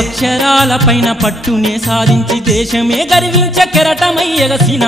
అక్షరాల పైన పట్టునే సాధించి దేశమే గర్వించ కెరటమై ఎగసిన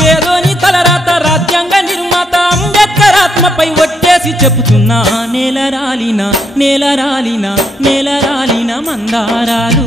పేదోని తలరాత రాజ్యాంగ నిర్మాత అంబేద్కర్ ఆత్మపై ఒట్టేసి చెప్పుతున్నా. నేల రాలిన నేల రాలిన నేల రాలిన మందారాలు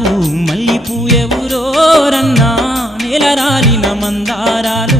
మళ్ళీ పూయవురోరన్నా నేల రాలిన మందారాలు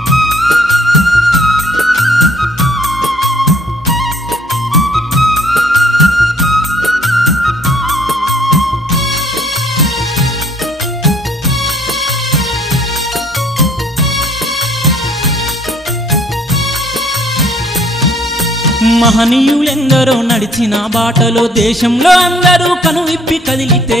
మహనీయులెందరో నడిచిన బాటలో దేశంలో అందరూ కనువిప్పి కదిలితే.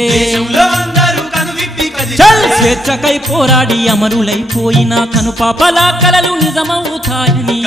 చల్ స్వేచ్ఛకై పోరాడి అమరులైపోయిన కనుపాపల కలలు నిజమవుతాయని.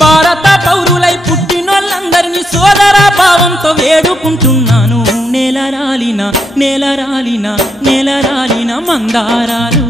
భారత పౌరులై పుట్టినోళ్ళందరినీ సోదర భావంతో వేడుకుంటున్నాను. నేల రాలిన నేల రాలిన నేల రాలిన మందారాలు.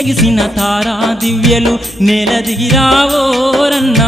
నింగికెగిసిన తారా దివ్యలు నేల దిగిరావోరన్నా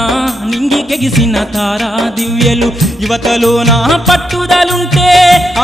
నింగికెగిసిన తారా దివ్యలు యువతలో నా పట్టుదలుంటే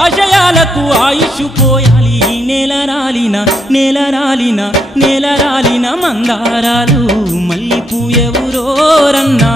ఆశయాలకు ఆయుష్ పోయాలి నేల రాలిన నేల రాలిన నేల రాలిన మందారాలు మళ్ళీ పూయవురోరన్నా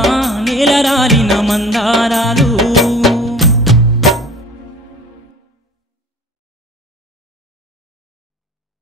నేల రాలిన మందారాలు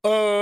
Oh,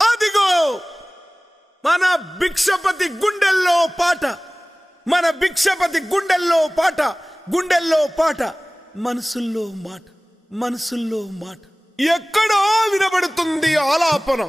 అదిగో మన భిక్షపతి గుండెల్లో పాట మన భిక్షపతి గుండెల్లో పాట గుండెల్లో పాట మనసుల్లో మాట మనసుల్లో మాట. ఎక్కడో వినబడుతుంది ఆలాపన.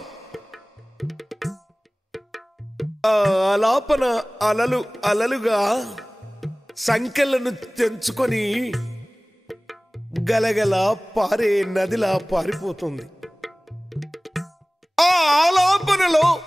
ఆలాపన అలలు అలలుగా సంఖ్యలను తెంచుకొని గలగల పారే నదిలా పారిపోతుంది. ఆ ఆలాపనలో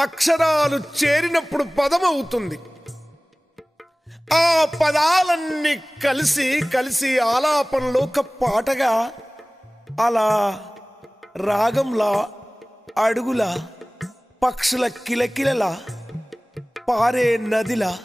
అక్షరాలు చేరినప్పుడు పదమవుతుంది. ఆ పదాలన్నీ కలిసి కలిసి ఆలాపనలో ఒక పాటగా అలా రాగంలా అడుగుల పక్షుల కిలకిలలా పారే నదిలా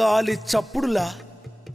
గాలి చప్పుడులా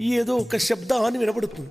ఏదో ఒక శబ్దాన్ని వినబడుతుంది.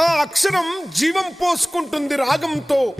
ఆ అక్షరం జీవం పోసుకుంటుంది రాగంతో.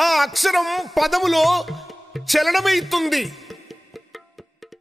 ఆ అక్షరం పదములో చలనమైతుంది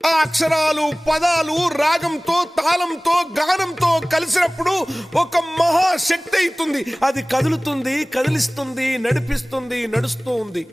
ఆ అక్షరాలు పదాలు రాగంతో తాళంతో గానంతో కలిసినప్పుడు ఒక మహాశక్తి అవుతుంది. అది కదులుతుంది కదిలిస్తుంది నడిపిస్తుంది నడుస్తూ ఉంది.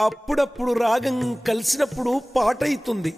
అప్పుడప్పుడు రాగం కలిసినప్పుడు పాట అవుతుంది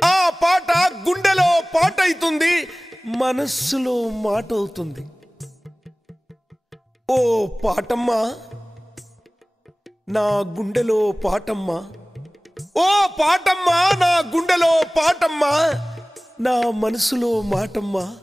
ఆ పాట గుండెలో పాట అవుతుంది మనస్సులో మాట అవుతుంది. ఓ పాటమ్మా నా గుండెలో పాటమ్మా. ఓ పాటమ్మా నా గుండెలో పాటమ్మా నా మనసులో మాటమ్మా.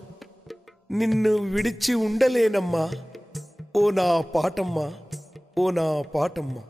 నిన్ను విడిచి ఉండలేనమ్మా. ఓ నా పాటమ్మా ఓ నా పాటమ్మా.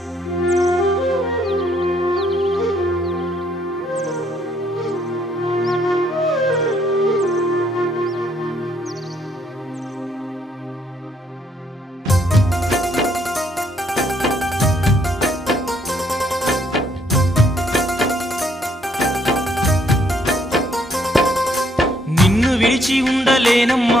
విడిచి ఉండలేనమ్మా.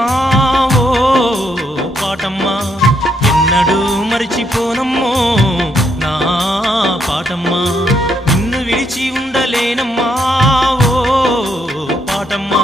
ఓ పాటమ్మా ఎన్నడూ మరిచిపోనమ్మో నా పాటమ్మా. నిన్ను విడిచి ఉండలేనమ్మా. ఓ పాటమ్మా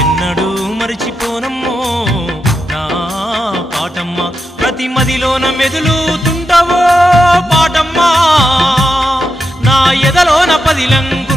ఎన్నడూ మరిచిపోనమ్మో నా పాటమ్మా. ప్రతి మదిలోన మెదులుతుంటావో పాటమ్మా. నా ఎదలోన పదిలంగు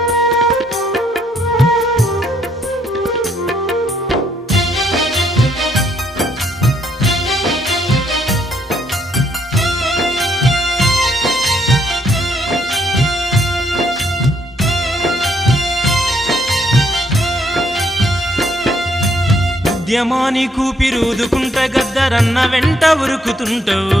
ఉద్యమాని కూపిరూదుకుంట గద్దరన్న వెంట ఉరుకుతుంటావు.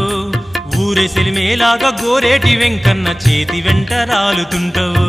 ఊరెసిలిమేలాగా గోరేటి వెంకన్న చేతి వెంట రాలుతుంటావు.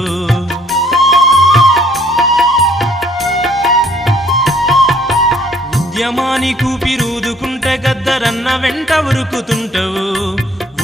ఉద్యమాని కూపిరూదుకుంట గద్దరన్న వెంట ఉరుకుతుంటావు.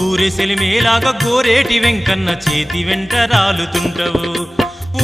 ఊరెసిలిమేలాగా గోరేటి వెంకన్న చేతి వెంట రాలుతుంటావు.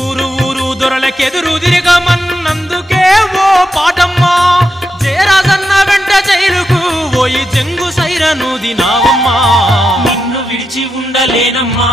ఊరు ఊరు దొరలకెదురు తిరగమన్నందుకే ఓ పాటమ్మా. జయరాజన్న వెంట జైలుకు పోయి జంగు సైరను దినావమ్మా నిన్ను విడిచి ఉండలేనమ్మా.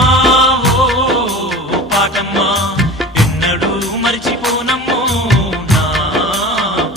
ఓ పాటమ్మా ఎన్నడూ మర్చిపోనమ్మో నా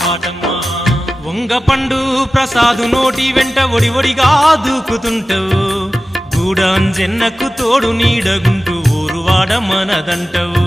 పాటమ్మా. వంగ పండు ప్రసాదు నోటి వెంట ఒడి ఒడిగా దూకుతుంటావు. గూడాంజెన్నకు తోడు నీడగుంటూ ఊరువాడ మనదంటవు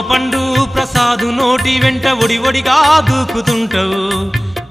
పండు ప్రసాదు నోటి వెంట ఒడి ఒడిగా దూకుతుంటావు.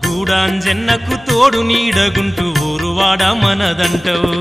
గూడాంజెన్నకు తోడు నీడగుంటూ ఊరువాడ మనదంటవు.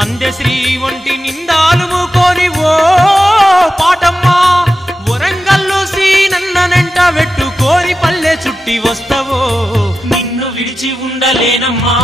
అందశ్రీ వంటి నిందాలు మూకొని ఓ పాటమ్మా వరంగల్లు సీనన్ననెంట వెట్టుకోని పల్లె చుట్టి వస్తావో. నిన్ను విడిచి ఉండలేనమ్మా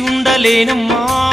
ఉండలేనమ్మా.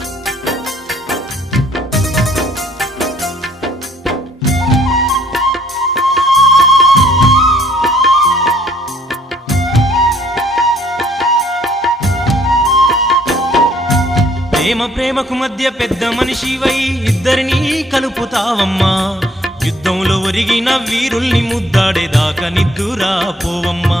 మధ్య పెద్ద మనిషివై ఇద్దరిని కలుపుతావమ్మా. యుద్ధంలో ఒరిగిన వీరుల్ని ముద్దాడేదాకా నిద్దురా పోవమ్మా.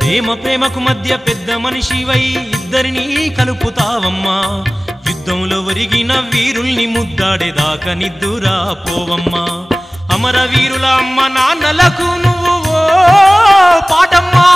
ప్రేమ ప్రేమకు మధ్య పెద్ద మనిషివై ఇద్దరిని కలుపుతావమ్మా. యుద్ధంలో ఒరిగిన వీరుల్ని ముద్దాడేదాకా నిద్దురా పోవమ్మా. అమర వీరుల అమ్మ నాన్నలకు నువ్వు పాటమ్మా.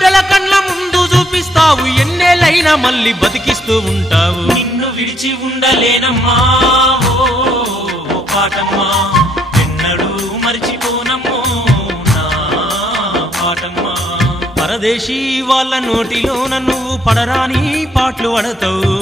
బిడ్డల కళ్ళ ముందు చూపిస్తావు. ఎన్నేళ్ళైనా మళ్ళీ బతికిస్తూ ఉంటావు. నిన్ను విడిచి ఉండలేనమ్మా. ఓ పాటమ్మా. ఎన్నడూ మర్చిపోనమ్మో నా పాటమ్మా. పరదేశీ వాళ్ళ నోటిలోన నువ్వు పడరాని పాటలు పడతావు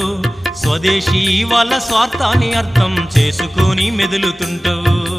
స్వదేశీ వాళ్ళ స్వార్థాన్ని అర్థం చేసుకొని మెదులుతుంటావు.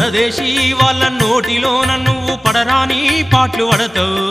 పరదేశీ వాళ్ళ నోటిలోన నువ్వు పడరాని పాటలు పడతావు.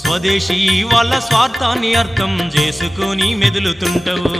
స్వదేశీ వాళ్ళ స్వార్థాన్ని అర్థం చేసుకొని మెదులుతుంటావు.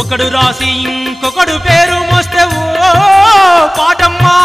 ఒకడు రాసి ఇంకొకడు పేరు మోస్తావు. పాటమ్మా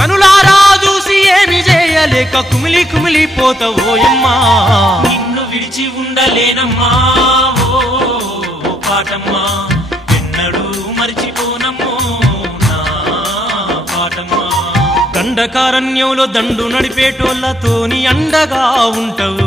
కనులారా చూసి ఏమి చేయలేక కుమిలి కుమిలి పోతావోయమ్మా నిన్ను విడిచి ఉండలేనమ్మా ఓ పాటమ్మా. దండకారణ్యంలో దండు నడిపేటోళ్ళతోని అండగా ఉంటావు.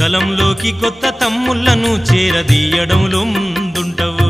కలంలోకి కొత్త తమ్ముళ్ళను చేరదీయడంలో ముందుంటావు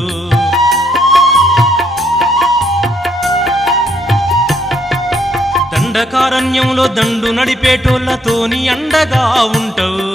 దండకారణ్యంలో దండు నడిపేటోళ్ళతోని అండగా ఉంటావు.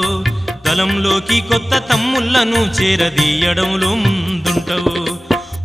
కలంలోకి కొత్త తమ్ముళ్ళను చేరదీయడంలో ముందుంటావు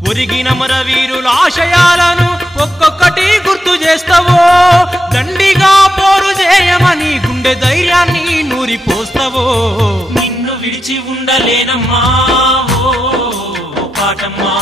ఒరిగిన మర వీరుల ఆశయాలను ఒక్కొక్కటి గుర్తు చేస్తావో? దండిగా పోరు చేయమని గుండె ధైర్యాన్ని నూరిపోస్తావో? నిన్ను విడిచి ఉండలేనమ్మా ఓ పాటమ్మా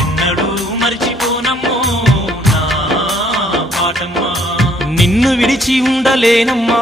ఎన్నడూ మర్చిపోనమ్మో నా పాటమ్మా. నిన్ను విడిచి ఉండలేనమ్మా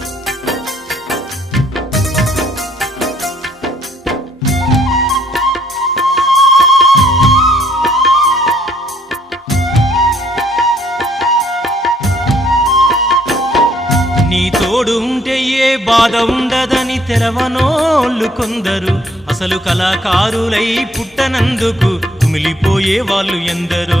తెరవనోళ్ళు కొందరు అసలు కళాకారులై పుట్టనందుకు కుమిలిపోయే వాళ్ళు ఎందరో.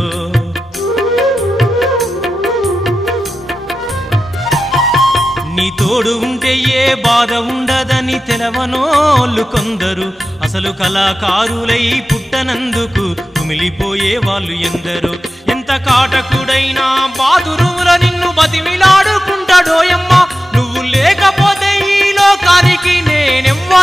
నీ తోడు ఉంటే ఏ బాధ ఉండదని తెలవనోళ్ళు కొందరు అసలు కళాకారులై పుట్టనందుకు కుమిలిపోయే వాళ్ళు ఎందరు. ఎంత కాటకుడైనా బాదురువుల నిన్ను బతిమిలాడుకుంటాడోయమ్మ. నువ్వు లేకపోతే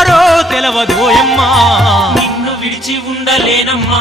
నేనెవ్వరో తెలవదోయమ్మా నిన్ను విడిచి ఉండలేనమ్మా.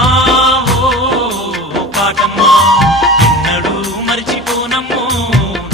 ఓ పాటమ్మా. ఎన్నడూ మరిచిపోనమ్మో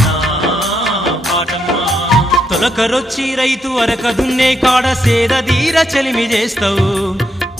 నా పాటమ్మా. తొలకరొచ్చి రైతు అరక దున్నే కాడ సేద తీర చలిమి చేస్తావు.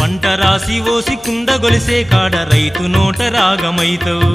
పంట రాసి ఓసి కుండ గొలిసే కాడ రైతు నోట రాగమైతావు.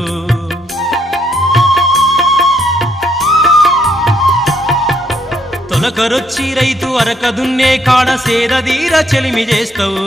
తొలకరొచ్చి రైతు అరక దున్నే కాడ సేదదీర చెలిమి చేస్తావు.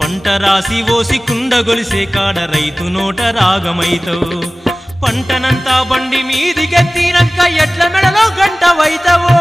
పంట రాసి ఓసి కుండ గొలిసే కాడ రైతు నోట రాగమైతావు. పంటనంతా బండి మీదికెత్తినాక ఎట్ల మెడలో గంటవైతవో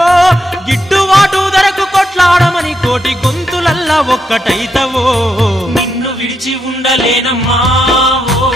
గిట్టుబాటు ధరకు కొట్లాడమని కోటి గొంతులల్లా ఒక్కటైతవో. నిన్ను విడిచి ఉండలేనమ్మా ఓ.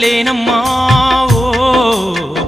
లేనమ్మా ఓ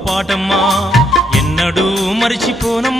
పాటమ్మా. ఎన్నడూ మరిచిపోనమ్మా.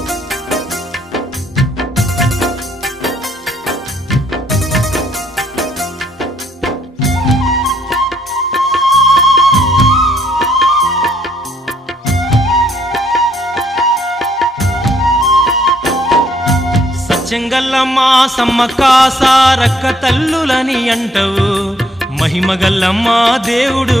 సత్యంగల్లమ్మ సమ్మక్క సారక్క తల్లులని అంటవు. మహిమగల్లమ్మ దేవుడు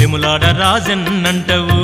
విములాడ రాజన్నంటవు.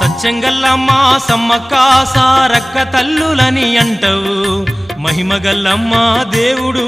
సత్యంగల్లమ్మ సమ్మక్క సారక్క తల్లులని అంటవు. మహిమగల్లమ్మ దేవుడు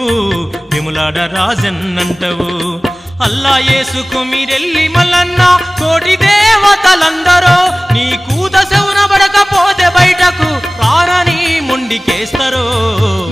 విములాడ రాజన్నంటవు. అల్లా యేసుకు మీరెల్లి మల్లన్న కోటి దేవతలందరూ నీ కూత శౌన పడకపోతే బయటకు రారని మొండికేస్తారు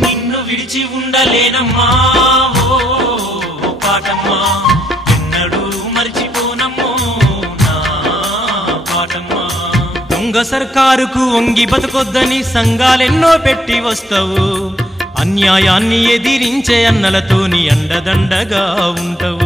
నిన్ను విడిచి ఉండలేనమ్మా ఓ పాటమ్మా ఎన్నడూ మరిచిపోనమ్మో నా పాటమ్మా. దొంగ సర్కారుకు వంగి బతకొద్దని సంఘాలెన్నో పెట్టి వస్తావు. అన్యాయాన్ని ఎదిరించే అన్నలతోని అండదండగా ఉంటావు.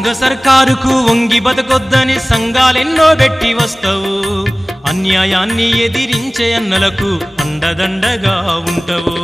దొంగ సర్కారుకు వంగి బతకొద్దని సంఘాలెన్నో పెట్టి వస్తావు. అన్యాయాన్ని ఎదిరించే అన్నలకు అండదండగా ఉంటావు.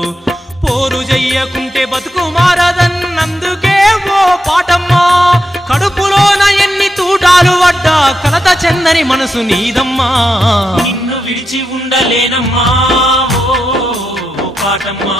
పోరు చెయ్యకుంటే బతుకు మారదన్నందుకే ఓ పాటమ్మా. కడుపులోన ఎన్ని తూటాలు పడ్డా కలత చెందని మనసు నీదమ్మా. నిన్ను విడిచి ఉండలేనమ్మా ఓ పాటమ్మా.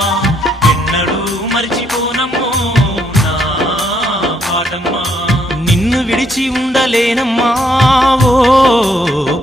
విడిచి ఉండలేనమ్మా. ఓ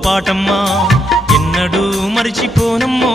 పాటమ్మా ఎన్నడూ మరిచిపోనమ్మో.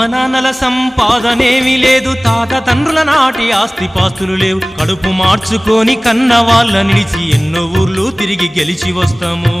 అమ్మ నాన్నల సంపాదనేమి లేదు. తాత తండ్రుల నాటి ఆస్తి పాస్తులు లేవు. కడుపు మార్చుకొని కన్న వాళ్ళ నిలిచి ఎన్నో ఊర్లు తిరిగి గెలిచి వస్తాము.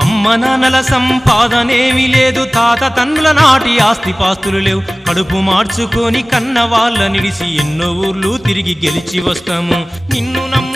అమ్మ నాన్నల సంపాదనేమి లేదు. తాత తండ్రుల నాటి ఆస్తి పాస్తులు లేవు. కడుపు మార్చుకొని కన్న వాళ్ళ నిలిచి ఎన్నో ఊర్లు తిరిగి గెలిచి వస్తాము. నిన్ను నమ్మ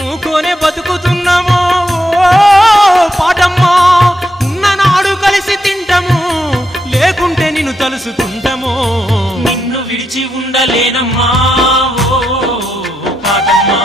విడిచి ఉండలేనమ్మా ఓ పాటమ్మా.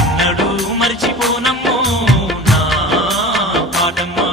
ఎన్నడూ మరిచిపోనమ్మో నా పాటమ్మా.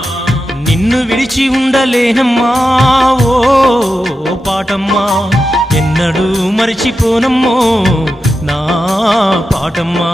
నిన్ను విడిచి ఉండలేనమ్మా ఓ పాటమ్మా. ఎన్నడూ మరిచిపోనమ్మో నా పాటమ్మా.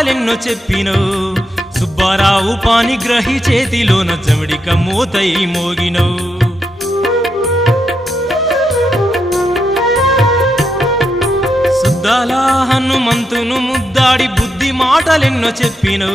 మాటలెన్నో చెప్పినవు. సుబ్బారావు పానిగ్రహి చేతిలోన చమిడిక మూతై మోగినవు. సుద్దాల హనుమంతును ముద్దాడి బుద్ధి మాటలెన్నో చెప్పినో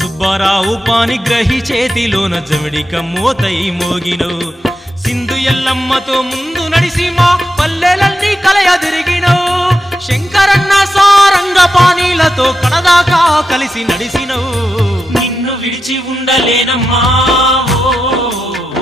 సుబ్బారావు పానిగ్రహి చేతిలోన జమిడిక మూతై మోగినో సింధు ఎల్లమ్మతో ముందు నడిసి మా పల్లెలన్నీ కలయ తిరిగినో శంకరన్న సారంగ పానీలతో కడదాకా కలిసి నడిసినవు. నిన్ను విడిచి ఉండలేనమ్మా ఓ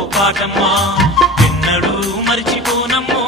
పాటమ్మా. ఎన్నడూ మరిచిపోనమ్మో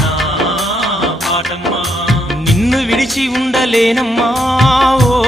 నా పాటమ్మా. నిన్ను విడిచి ఉండలేనమ్మా ఓ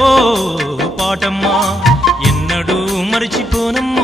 పాటమ్మా. ఎన్నడూ మరిచిపోనమ్మో.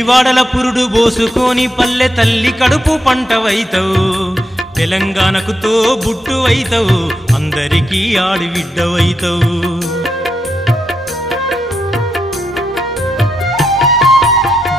వెల్లివాడల పురుడు బోసుకొని పల్లె తల్లి కడుపు పంటవైతవు తెలంగాణకు తో బుట్టువైతవు అందరికీ ఆడివిడ్డవైతవు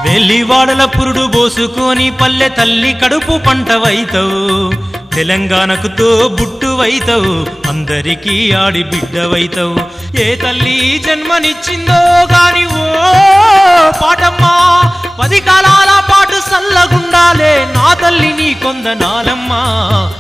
వెల్లివాడల పురుడు బోసుకొని పల్లె తల్లి కడుపు పంటవైతవు తెలంగాణకు తో బుట్టువైతవు అందరికీ ఆడి బిడ్డవైతవు ఏ తల్లి జన్మనిచ్చిందో గాని ఓ పాటమ్మా. పది కాలాల పాటు సల్లగుండాలే నా తల్లి నీ కొందనాలమ్మా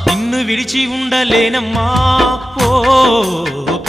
నిన్ను విడిచి ఉండలేనమ్మా. ఓ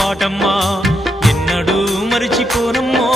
పాటమ్మా. ఎన్నడూ మరిచిపోనమ్మో.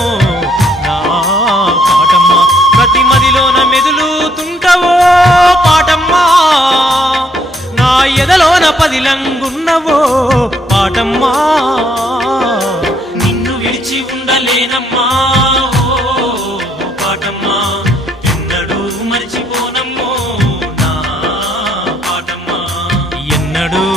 పదిలంగున్నవో పాటమ్మా.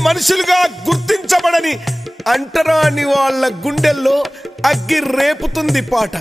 మనుషులుగా గుర్తించబడని అంటరాని వాళ్ళ గుండెల్లో అగ్గి రేపుతుంది పాట.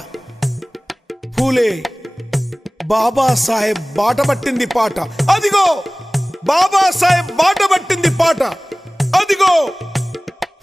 పూలే బాబాసాహెబ్ బాట పట్టింది పాట. అదిగో బాబాసాహెబ్ బాట పట్టింది పాట. అదిగో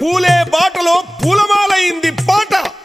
పూలే బాటలో పూలమాలయింది పాట.